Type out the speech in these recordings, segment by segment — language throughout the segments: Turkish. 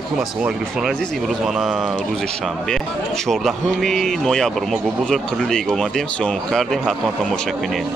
алайкум ассалому дӯстони азиз. Имрӯз мана рӯзи шанбе чордаҳуми ноябр. Мо гӯбузор қирлиг омадем сиём кардем. Ҳатман тамоша кунед.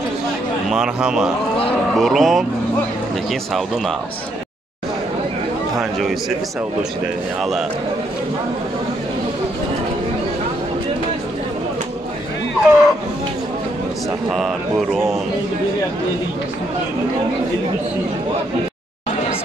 Марҳама. Бурон. Лекин савдо нааст панҷоҳи сеи савдо шуда ала саҳар бурон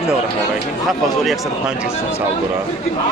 бисмиллаҳирроҳманирроҳим ҳафт ҳазору яксаду панҷоҳ сум савдора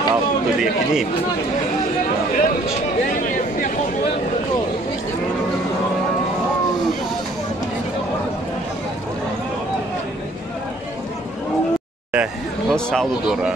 ҳафтоду яки ним ҳоз савду дора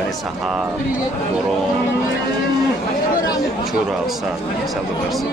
яъне саҳар бурон чӯро авсад савдо барсад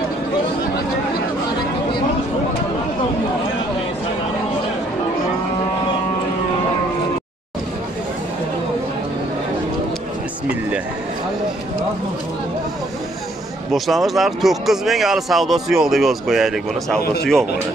boshlang'ich narx to'qqiz ming hali savdosi yo'q deb yozib qo'yaylik buni savdosi yo'q buni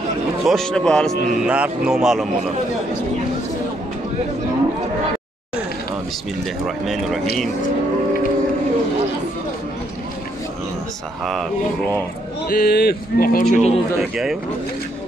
точно bu hali narx noma'lum buni bismillahi rohmanir rohim sahar buron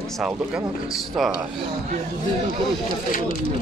савдо кана куста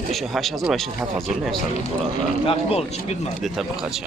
еще ҳашт ҳазору ҳашт ҳафт ҳазору нем сар дурада ақбол чи бидма дета бақача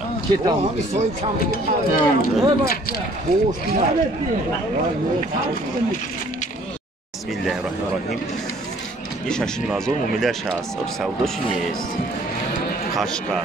бисмиллаҳи роҳмани роҳим и шашини мазор мумиляш аст. Об савдоши нест? Қашқа.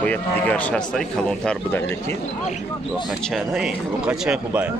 Бояд дигар шаста и калонтар буда лекин? Воқача наин воқача хубая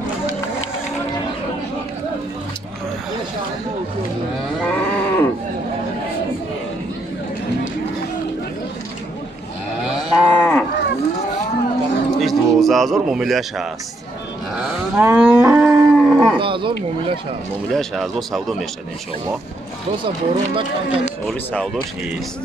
иш дувоздаҳ ҳазор муомилааш аст. Муомилааш аст. Бо савдо мешавад иншоаллоҳ. Оли савдош нест.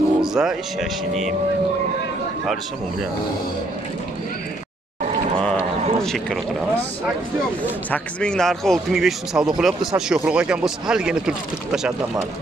Дувоздаҳ и шашиним. Ҳарша муомила chek ko'rib turamiz sakkiz ming narxi olti ming besh yuz savdo qilyapti sal sho'xroq ekan bo'lsa halgina turib turib tashladi hammani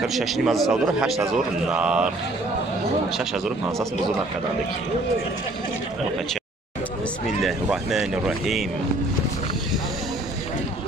qirq shash nimasi savdo hash azor nar. Shash azor пансас бузу наркадандек бисмиллаҳи роҳмани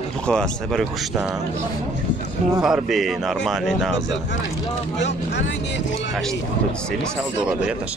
bu буқаваса барои хуштан фарби нормальный наза ҳаштоду семи сал дорада яташ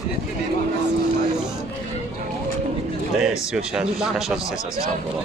сиё шашаду сесад сал дора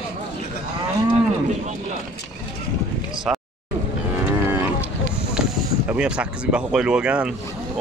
bu ham sakkiz ming baho qo'yilib olgan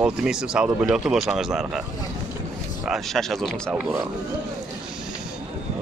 olti ming so'm savdo bo'lyapti boshlang'ich narxi shash hazar so'm savdo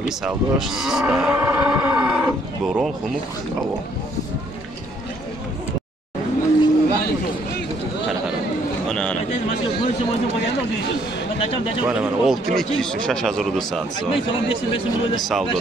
bir savdo bo'ron xunuk havo qara mana mana mana mana olti ming ikki yuz so'm shash hazar do'sat savdo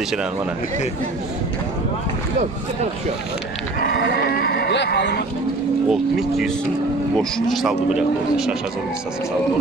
nechadan mana olti ming ikki yuz so'm bo'sh savdo bo'lyapti o'zi shash hazar do'sat savdo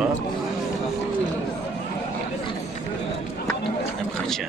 qancha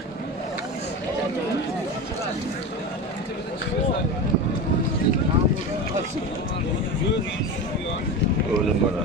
o'lim mana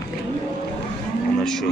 mana shu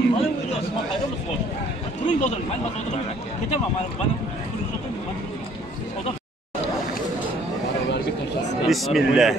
bismillah.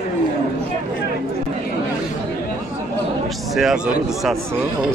Se hazoru dusatsın o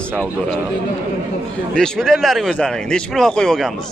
pul derlaring o'zlaring nechi pul qo'yib olganmiz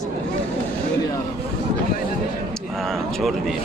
ha cho'ri ming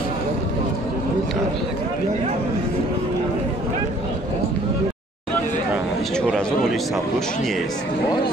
oraz roli Saudusz nie jest.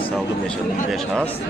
Saudum też has.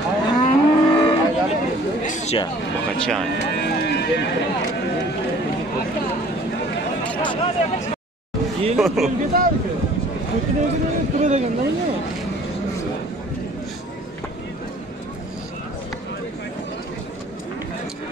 Cia, bohacian.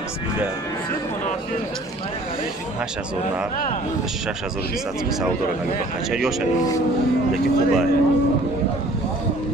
Bismillah. 8000 нар 6200 савдо ра нагӯ ба қача ёша яки хуба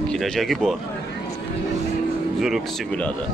келаҷаги бор. Зурукси гулада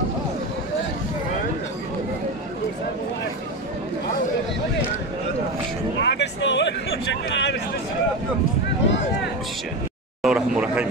роҳму раҳим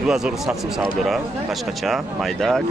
2100 сум савдора қашқача майдак.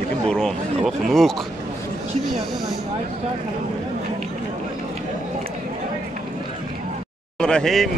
Лекин бурон ҳаво хунук. 2000 rahim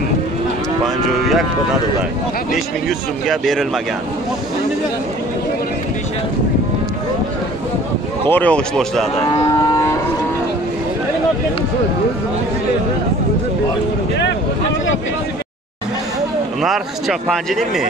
panjuyak bo'ladilar besh ming yuz berilmagan. Qor yog'ish boshladi. Narxcha panjiningmi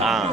ha ah.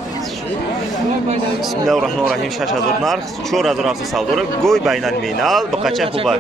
бисмиллаҳи роҳмани роҳим 6000 нарх 4700 савдора гӯй байналмилал ба қача хубак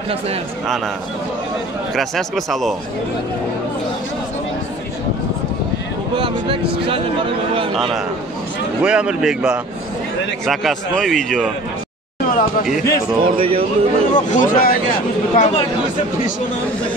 ана красноярск ба салом ана гӯй амирбек ба заказной видео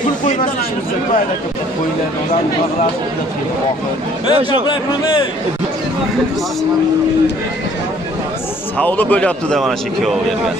pul qo'ymaslik uchun qo'yiladi mayli aka qo'ylarni odam bag'lashib Savdo bo'lyapti-da mana shu ikkovi yerga.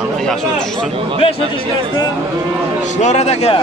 Ana yaxshi tushsin. shorat aka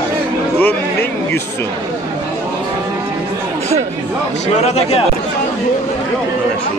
1100 so'm. shorat aka Mana shu.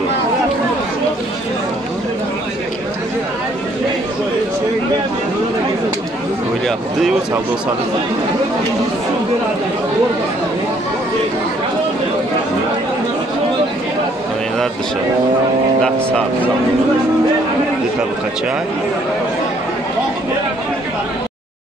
O'ylayapti-yu savdo наша дасад это качай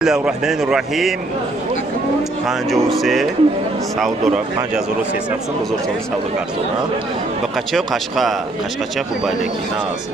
الرحمن الرحیم 53 савдора 5300 сум бозор соли савдогар зона ба қача қашқа? Қашқача хуб байдаки нас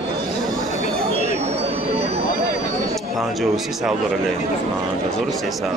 53 савдора ле. 5300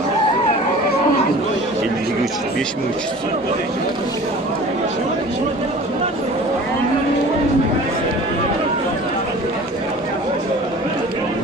5300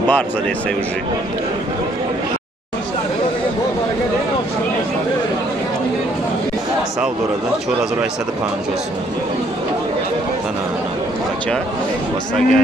bardzo nie se uży. Saud orada 4850 olsun. Ana kaça? Vasaga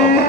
baba.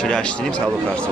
Şöyle açtırayım Saud karşı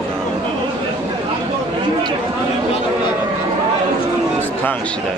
Tank şida.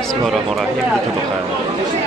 Bismillahirrahmanirrahim. Bir tabaka.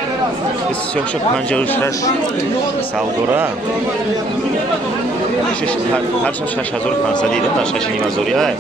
бисёша панҷаушаш савдора. Ҳарчам шашҳазору панҷсади дона шаши нимазори ай.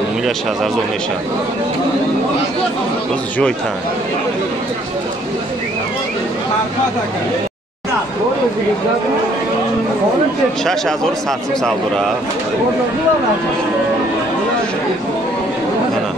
Умумиля шазарзор мешад боз ҷой тан. Шаш ҳазору садсум савдора. Ана.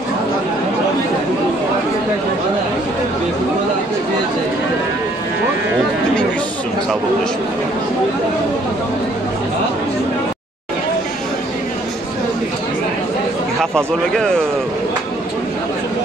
Oldu bir güçsün salonlaşma. Hafa zorlaga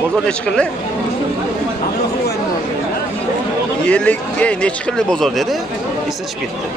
bozor nechi qildi? 50 ga nechi qildi bozor dedi? Esim chiqib ketdi.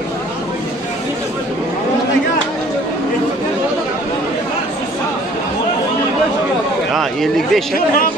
Ha 55 ha?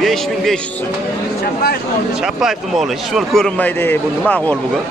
5500 so'm. Chapayev tumoli. Hech bir ko'rinmaydi. Bu nima ahvol bugun?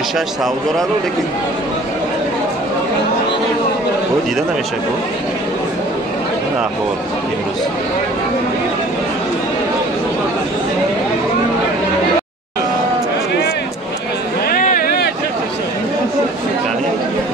Bu савд дораду лекин bu. намешакун ahvol? имрӯз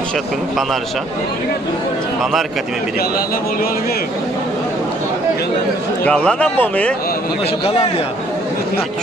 şat konu panarışa. Panar katime bileyim. Gallanam mı mı? mana shu gollandiya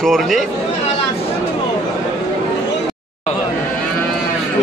Körni.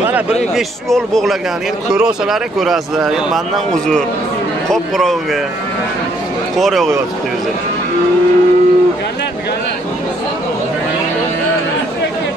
Mana bir besh yo'l bog'lagan. Endi ko'rasizlar, ko'rasizlar. Endi mendan uzr. Qop qurovga. Qor yog'yotibdi o'zi.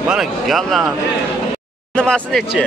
Mana gallan. Nimasi nechi?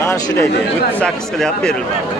ha shunday deydi o'ttiz sakkiz qilyapti berilmadi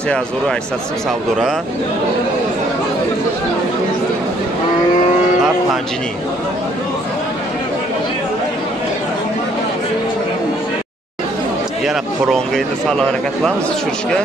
связь aytsatsin savdora har panjini yana poronga endi sal harakat qilamiz tushirishga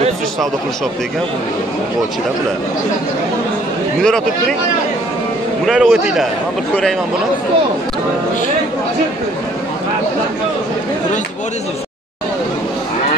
o'ttiz uch savdo qilishyapti ekan bu ochida bular munira turib turing bularni o'tinglar man bir ko'rayman buni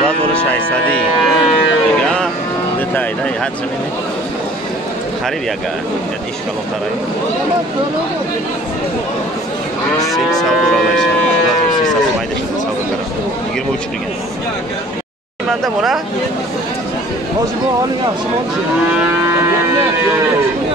Владора Шайсади. Яга детай, да, хатсин ини. Хариб яга, яд ишкал тарай. 6 savdo olishim. 23 savdo qilgan. manda bora hojibo oling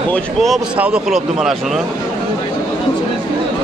hojibo biz savdo qilibdi mana shuni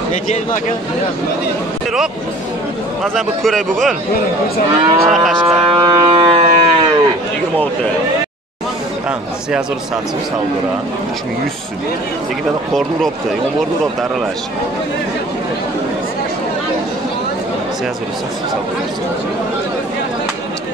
necha aka kerak mazam bir ko'ray bugun qanaqashqa yigirma olti ha siyazor satsiz savdora uch qorni uribdi yomg'irni uribdi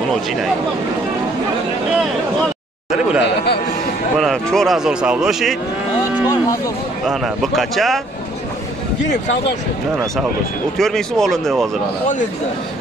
Jinay. Nima bo'ladi? Mana 4000 savdo shi. Ana bir qacha. Girip savdo şu. Mana savdo shi. O 4000 so'm olindi hozir mana. Ol dedi.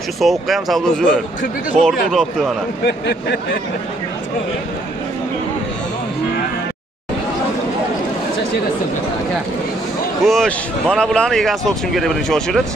Shu sovuqqa ham savdo zo'r. Qorni uribdi. Aka. Xo'sh, mana bularni egasi o'qishim kerak birinchi ochirib.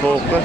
Sovuqqa.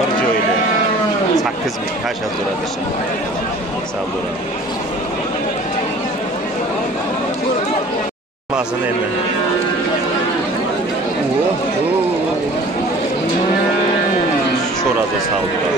bir joyda sakkiz ming tosh azdo'radishim savdolar hammasini endi cho'raza savdolar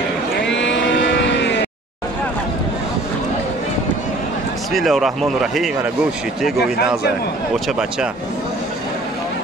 бисмиллаҳи роҳмони раҳим ана гӯшти гӯи наза оча бача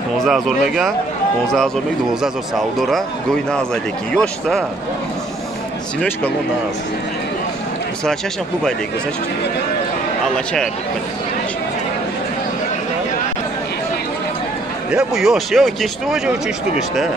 15000 мега. 15 000 12 000 савдора гӯй назалеки ёшта. Синёшка ло наз гусачашам хуб айлек гусачаш аллачая бипать я бу ёш я кишту ҷо чушту бишта.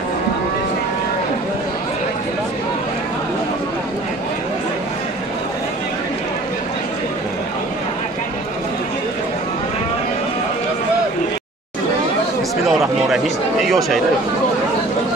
Tuvoji, uchinchi tug'ishda. Bismillahirrahmanirrahim. E yoshaydi.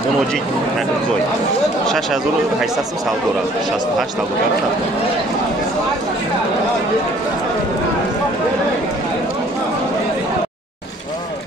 Monoji zoy. 6800 so'm savdo ra. 68 savdo qarada.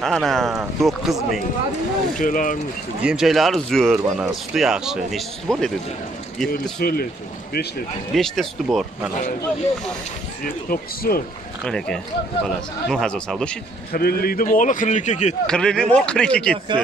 Ana 9000. Yemchaklari zo'r mana, suti yaxshi. Nechta suti bor dedi? 50 litr 5 litr 5 ta suti bor mana. 9 so'm qirq aka xolasi. Ну hozir savdo shit. Qirq ellikni moli qirq ikkiga ketdi qirq ellikni moli qirq ikkiga ketdi.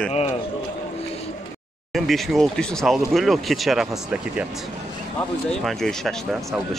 Besh ming olti yuz so'm savdo bo'ldi ketish arafasida ketyapti. Panjoy shashda savdo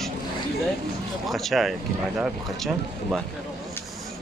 bu qancha mayda bu qancha tuman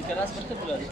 ikkalasi bitta bo'ladi